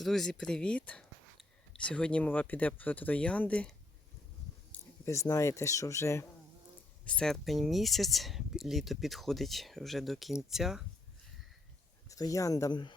Друзі, привіт! Сьогодні мова піде про троянди. Ви знаєте, що вже серпень місяць, літо підходить вже до кінця. Трояндам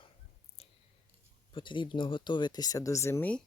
потрібно готуватися до зими.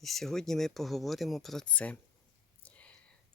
І сьогодні ми поговоримо про це.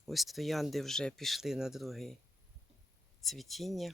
Ось троянди вже пішли на друге цвітіння.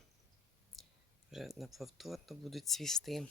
Вже на повторно будуть цвісти.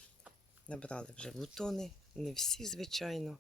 Набрали вже бутони, не всі, звичайно,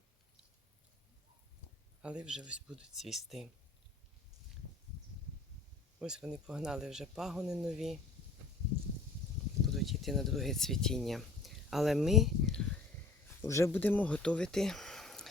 але вже ось будуть цвісти. Ось вони погнали вже пагони нові, будуть йти на друге цвітіння. Але ми вже будемо готувати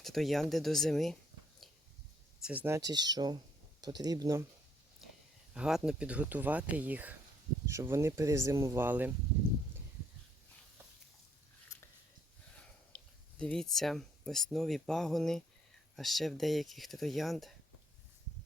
троянди до зими. Це значить, що потрібно гарно підготувати їх, щоб вони перезимували. Дивіться, ось нові пагони, а ще в деяких троянд.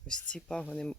Ось ці пагони,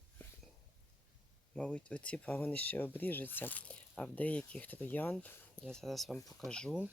мабуть, оці пагони ще обріжуться, а в деяких троянд, я зараз вам покажу.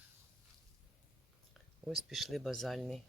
Ось пішли базальні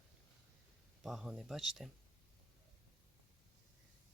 пагони, бачите?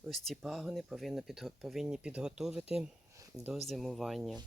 Ось ці пагони повинні, підго- повинні підготовити до зимування,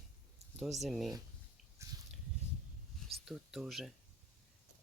до зими. Ось тут теж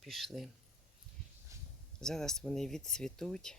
пішли. Зараз вони відцвітуть.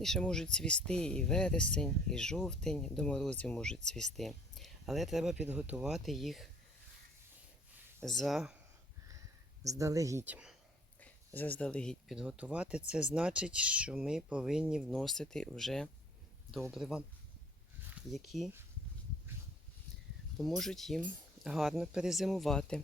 І ще можуть цвісти і вересень, і жовтень, до морозів можуть цвісти. Але треба підготувати їх за здалегідь. Заздалегідь підготувати. Це значить, що ми повинні вносити вже добрива, які поможуть їм гарно перезимувати.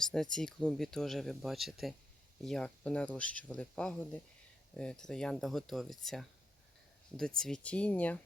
Ось на цій клумбі теж ви бачите, як понарощували пагоди. Е, Троянда готовиться до цвітіння.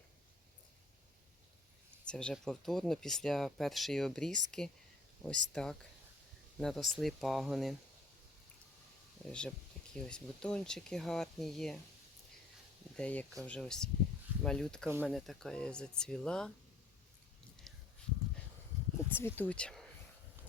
Це вже повторно після першої обрізки. Ось так наросли пагони. Вже такі ось бутончики гарні є. Деяка вже ось малютка в мене така зацвіла. І цвітуть.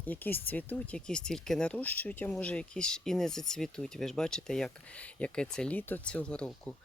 Якісь цвітуть, якісь тільки нарощують, а може якісь і не зацвітуть. Ви ж бачите, як, яке це літо цього року.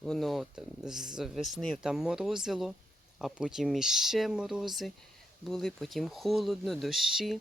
Воно з весни там морозило, а потім іще морози були, потім холодно, дощі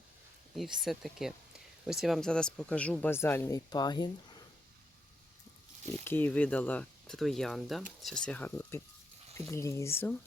і все таке. Ось я вам зараз покажу базальний пагін, який видала троянда. Зараз я гарно під, підлізу.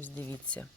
Ось дивіться.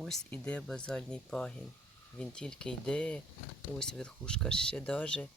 Ось іде базальний пагін. Він тільки йде, ось верхушка ще даже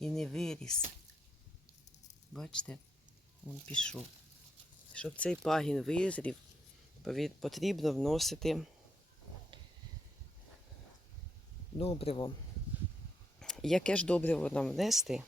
і не виріс. Бачите, він пішов. Щоб цей пагін визрів, потрібно вносити добриво. Яке ж добриво нам внести,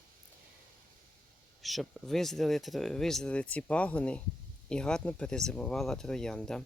щоб визріли, визріли ці пагони і гарно перезимувала троянда.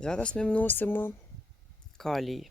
Зараз ми вносимо калій.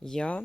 Я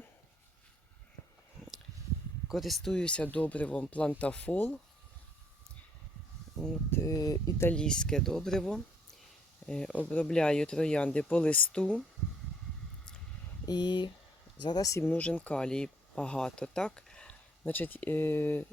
користуюся добривом плантафол. От, е, італійське добриво. Е, обробляю троянди по листу. І зараз їм нужен калій багато. Так? Значить, е,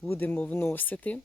будемо вносити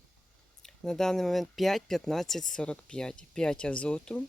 на даний момент 5, 15, 45. 5 азоту.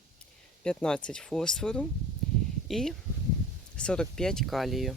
15 фосфору і 45 калію.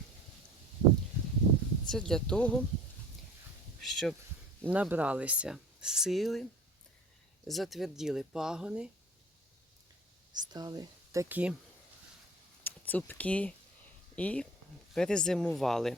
Це для того, щоб набралися сили, затверділи пагони, стали такі цупкі і перезимували.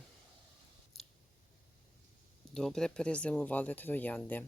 Добре перезимували троянди.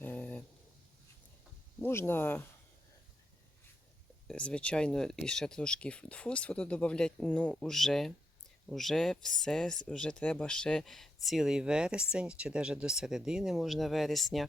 Е, можна звичайно, і ще трошки фосфору додати, ну вже, вже все, вже треба ще цілий вересень, чи навіть до середини можна вересня.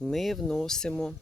Ми вносимо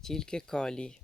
тільки калій.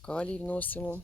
Калій вносимо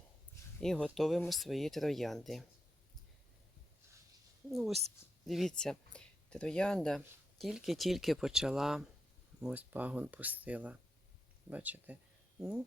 і готуємо свої троянди. Ну, ось дивіться, троянда тільки-тільки почала, ось пагон пустила. Бачите? Ну,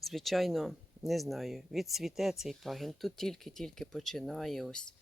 звичайно, не знаю, відцвіте цей пагін. Тут тільки-тільки починає ось.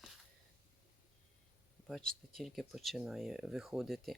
Бачите, тільки починає виходити.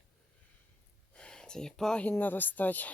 Цей пагін наростать.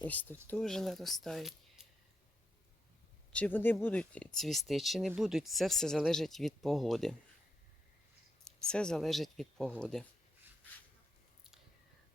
Ось тут теж наростають. Чи вони будуть цвісти, чи не будуть, це все залежить від погоди. Все залежить від погоди.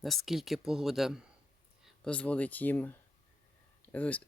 Наскільки погода дозволить їм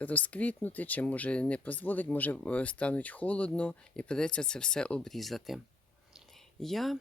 розквітнути, чи може не дозволить, може е, стануть холодно і придеться це все обрізати. Я,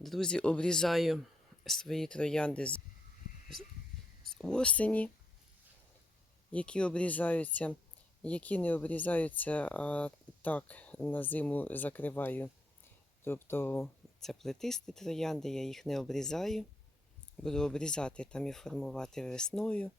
друзі, обрізаю свої троянди з, осені, які обрізаються, які не обрізаються, а так на зиму закриваю. Тобто це плетисті троянди, я їх не обрізаю. Буду обрізати там і формувати весною,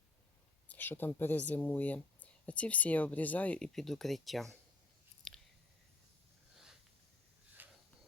що там перезимує. А ці всі я обрізаю і під укриття.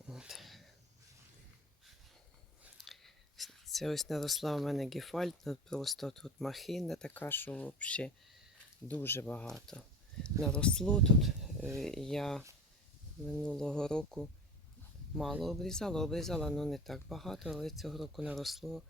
От. Це ось наросла у мене гефальт, ну просто тут махина така, що взагалі дуже багато. Наросло тут. Е, Я минулого року мало обрізала, обрізала, ну не так багато, але цього року наросло,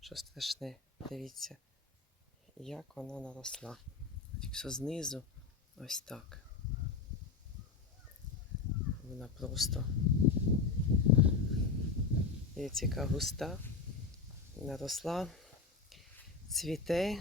що страшне. Дивіться, як вона наросла. Якщо знизу ось так. Вона просто яка густа, наросла, цвіте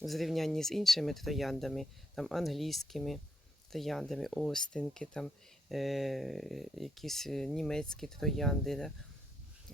в зрівнянні з іншими трояндами, там англійськими трояндами, остинки, там е, якісь німецькі троянди, да?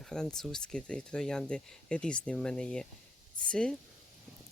французькі троянди, різні в мене є. Це,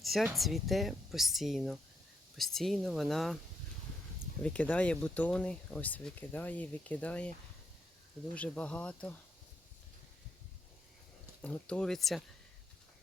ця цвіте постійно. Постійно вона викидає бутони, ось викидає, викидає дуже багато. Готовиться.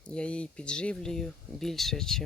Я її підживлюю більше, ніж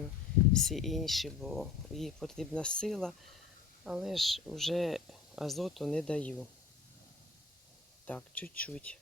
всі інші, бо їй потрібна сила, але ж вже азоту не даю. Так, чуть-чуть.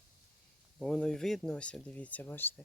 Воно й видно, ось дивіться, бачите,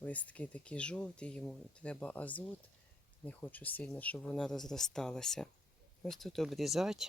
листки такі жовті, йому треба азот. Не хочу сильно, щоб вона розросталася. Ось тут обрізати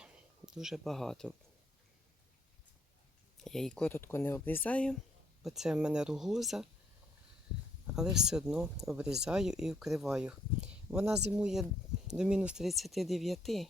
дуже багато. Я її коротко не обрізаю, бо це в мене ругоза, але все одно обрізаю і вкриваю. Вона зимує до мінус 39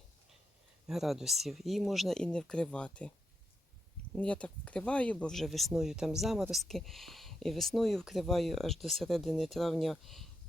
градусів, її можна і не вкривати. Ну, Я так вкриваю, бо вже весною там заморозки. І весною вкриваю аж до середини травня,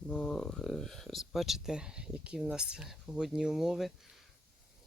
бо е, бачите, які в нас погодні умови,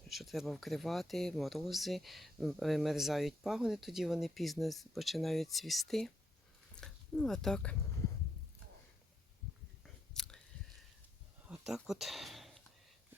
що треба вкривати, морози, вимерзають пагони, тоді вони пізно починають цвісти. Ну, а так. Отак от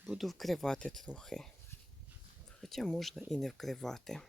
буду вкривати трохи. Хоча можна і не вкривати.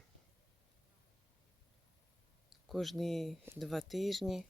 Кожні два тижні,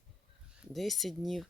10 днів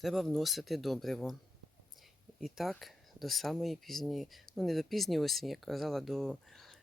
треба вносити добриво. І так до самої пізньої, ну не до пізньої осені, я казала, до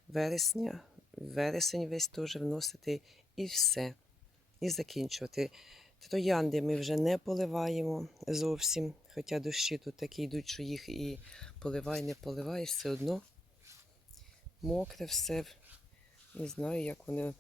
вересня, вересень весь теж вносити і все. І закінчувати. Троянди ми вже не поливаємо зовсім, хоча дощі тут такі йдуть, що їх і поливай, не поливай, все одно мокре все. Не знаю, як вони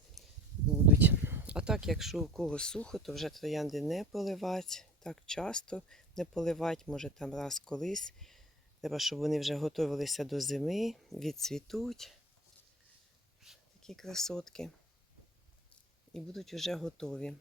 будуть. А так, якщо у кого сухо, то вже троянди не поливати. Так часто не поливати, може там раз колись. Треба, щоб вони вже готувалися до зими, відцвітуть такі красотки. І будуть вже готові.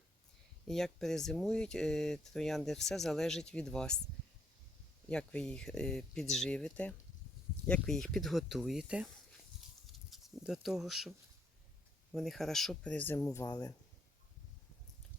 І як перезимують е, троянди, все залежить від вас. Як ви їх е, підживите, як ви їх підготуєте до того, щоб вони хорошо перезимували.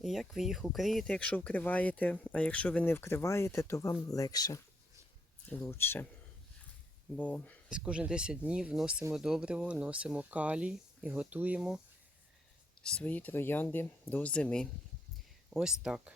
І як ви їх укриєте, якщо вкриваєте, а якщо ви не вкриваєте, то вам легше, лучше. Бо кожен 10 днів вносимо добриво, вносимо калій і готуємо свої троянди до зими. Ось так.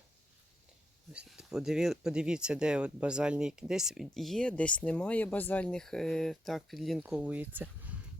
Подивіться, де от базальний. Десь є, десь немає базальних, е, так, підлінковується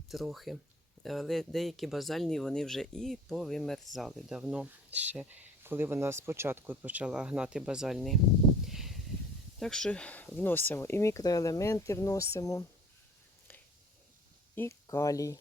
трохи. Але деякі базальні вони вже і повимерзали давно ще, коли вона спочатку почала гнати базальні. Так що вносимо і мікроелементи вносимо, і калій.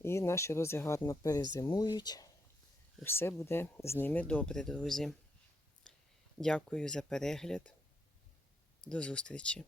І наші рози гарно перезимують. І все буде з ними добре, друзі. Дякую за перегляд. До зустрічі!